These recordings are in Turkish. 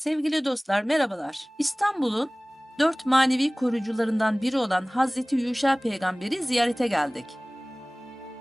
Sevgili dostlar merhabalar. İstanbul'un dört manevi koruyucularından biri olan Hazreti Yuşa peygamberi ziyarete geldik.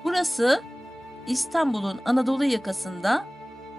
Burası İstanbul'un Anadolu yakasında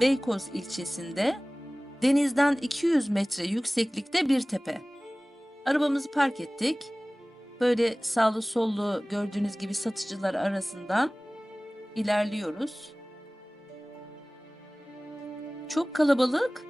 Beykoz ilçesinde denizden 200 metre yükseklikte bir tepe. Arabamızı park ettik. Böyle sağlı sollu gördüğünüz gibi satıcılar arasından ilerliyoruz. Çok kalabalık.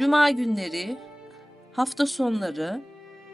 Cuma günleri, hafta sonları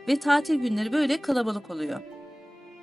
ve tatil günleri böyle kalabalık oluyor.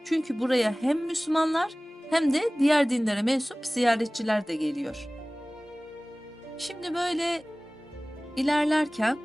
Çünkü buraya hem Müslümanlar hem de diğer dinlere mensup ziyaretçiler de geliyor. Şimdi böyle ilerlerken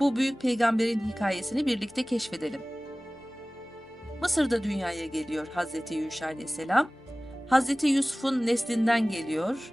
bu büyük peygamberin hikayesini birlikte keşfedelim. Mısır'da dünyaya geliyor Hazreti Yuşa Aleyhisselam. Hazreti Yusuf'un neslinden geliyor.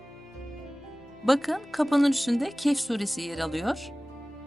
Bakın kapının üstünde Kehf suresi yer alıyor.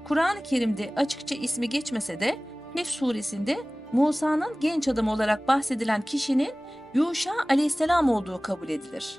Kur'an-ı Kerim'de açıkça ismi geçmese de Kehf suresinde Musa'nın genç adam olarak bahsedilen kişinin Yuşa aleyhisselam olduğu kabul edilir.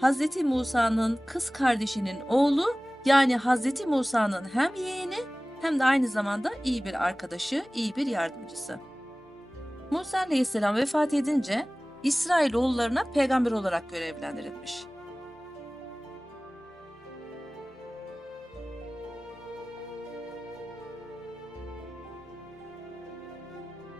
Hazreti Musa'nın kız kardeşinin oğlu yani Hazreti Musa'nın hem yeğeni hem de aynı zamanda iyi bir arkadaşı, iyi bir yardımcısı. Musa aleyhisselam vefat edince İsrailoğullarına peygamber olarak görevlendirilmiş.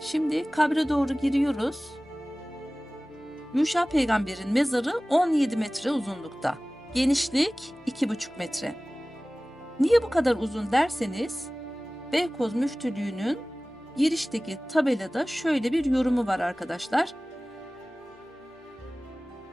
Şimdi kabre doğru giriyoruz. Yuşa peygamberin mezarı 17 metre uzunlukta. Genişlik 2,5 metre. Niye bu kadar uzun derseniz Beykoz Müftülüğü'nün girişteki tabelada şöyle bir yorumu var arkadaşlar.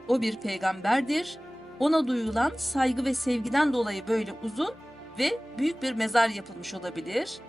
O bir peygamberdir. Ona duyulan saygı ve sevgiden dolayı böyle uzun ve büyük bir mezar yapılmış olabilir.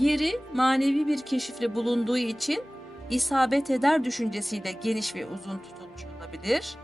Yeri manevi bir keşifle bulunduğu için isabet eder düşüncesiyle geniş ve uzun tutulmuş olabilir.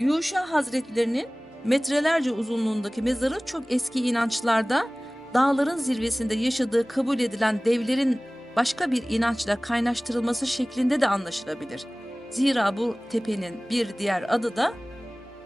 Yuşa Hazretlerinin metrelerce uzunluğundaki mezarı çok eski inançlarda dağların zirvesinde yaşadığı kabul edilen devlerin başka bir inançla kaynaştırılması şeklinde de anlaşılabilir. Zira bu tepenin bir diğer adı da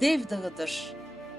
Dev Dağı'dır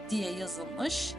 diye yazılmış.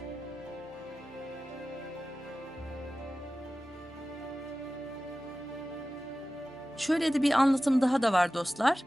Şöyle de bir anlatım daha da var dostlar.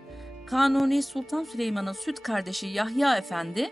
Kanuni Sultan Süleyman'ın süt kardeşi Yahya Efendi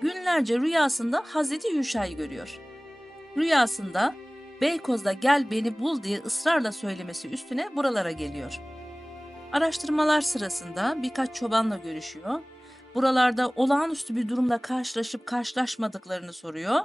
günlerce rüyasında Hazreti Yuşa'yı görüyor. Rüyasında Beykoz'da gel beni bul diye ısrarla söylemesi üstüne buralara geliyor. Araştırmalar sırasında birkaç çobanla görüşüyor. Buralarda olağanüstü bir durumla karşılaşıp karşılaşmadıklarını soruyor.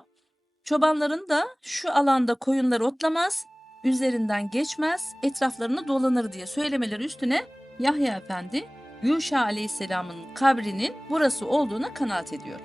Çobanların da şu alanda koyunlar otlamaz, üzerinden geçmez, etraflarını dolanır diye söylemeleri üstüne Yahya Efendi Yuşa Aleyhisselam'ın kabrinin burası olduğuna kanaat ediyor.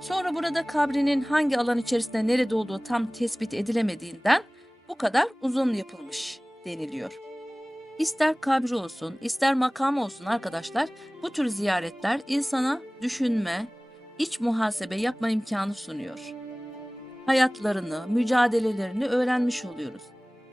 Sonra burada kabrinin hangi alan içerisinde nerede olduğu tam tespit edilemediğinden bu kadar uzun yapılmış deniliyor. İster kabri olsun, ister makam olsun arkadaşlar, bu tür ziyaretler insana düşünme, iç muhasebe yapma imkanı sunuyor. Hayatlarını, mücadelelerini öğrenmiş oluyoruz.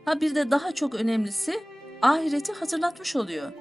Ha bir de daha çok önemlisi ahireti hatırlatmış oluyor.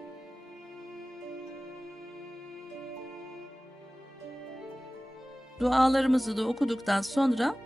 Dualarımızı da okuduktan sonra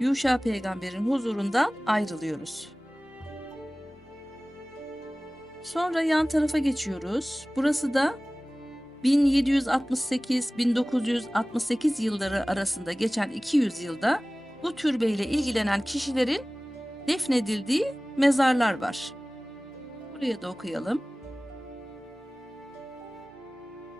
Yuşa peygamberin huzurundan ayrılıyoruz. Sonra yan tarafa geçiyoruz. Burası da 1768-1968 yılları arasında geçen 200 yılda bu türbeyle ilgilenen kişilerin defnedildiği mezarlar var. Buraya da okuyalım.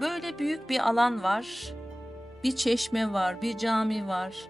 Böyle büyük bir alan var. Bir çeşme var, bir cami var.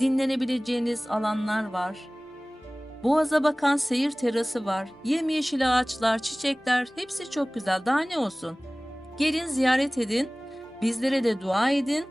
Dinlenebileceğiniz alanlar var. Boğaza bakan seyir terası var. Yemyeşil ağaçlar, çiçekler hepsi çok güzel. Daha ne olsun? Gelin ziyaret edin. Bizlere de dua edin.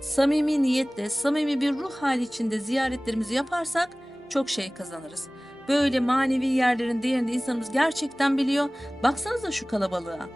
Samimi niyetle, samimi bir ruh hali içinde ziyaretlerimizi yaparsak çok şey kazanırız. Böyle manevi yerlerin değerini insanımız gerçekten biliyor. Baksanıza şu kalabalığa.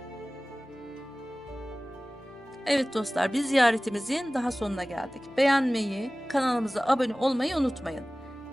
Evet dostlar biz ziyaretimizin daha sonuna geldik. Beğenmeyi, kanalımıza abone olmayı unutmayın.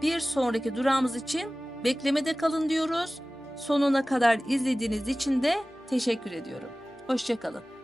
Bir sonraki durağımız için beklemede kalın diyoruz. Sonuna kadar izlediğiniz için de teşekkür ediyorum. Hoşçakalın.